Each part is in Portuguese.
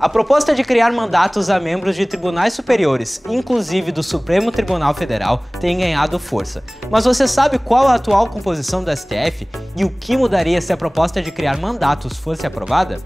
A proposta de criar mandatos a membros de tribunais superiores, inclusive do Supremo Tribunal Federal, tem ganhado força. Mas você sabe qual a atual composição do STF e o que mudaria se a proposta de criar mandatos fosse aprovada?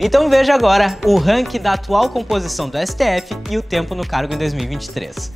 Então veja agora o ranking da atual composição do STF e o tempo no cargo em 2023.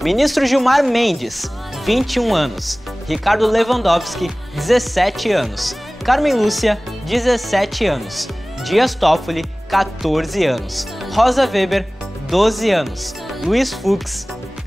Ministro Gilmar Mendes, 21 anos. Ricardo Lewandowski, 17 anos. Carmen Lúcia, 17 anos. Dias Toffoli, 14 anos. Rosa Weber, 12 anos. Luiz Fux,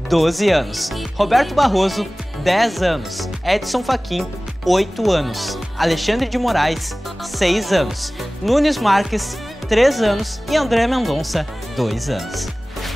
12 anos. Roberto Barroso, 10 anos. Edson Fachin, 8 anos. Alexandre de Moraes, 6 anos. Nunes Marques, 3 anos. E André Mendonça, 2 anos.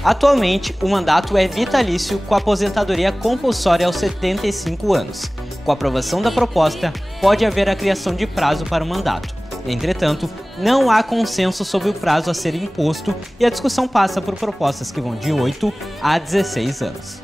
Atualmente, o mandato é vitalício com aposentadoria compulsória aos 75 anos. Com a aprovação da proposta, pode haver a criação de prazo para o mandato. Entretanto, não há consenso sobre o prazo a ser imposto e a discussão passa por propostas que vão de 8 a 16 anos.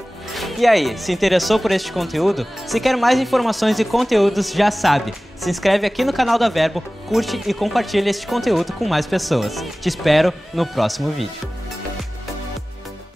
E aí, se interessou por este conteúdo? Se quer mais informações e conteúdos, já sabe. Se inscreve aqui no canal da Verbo, curte e compartilha este conteúdo com mais pessoas. Te espero no próximo vídeo.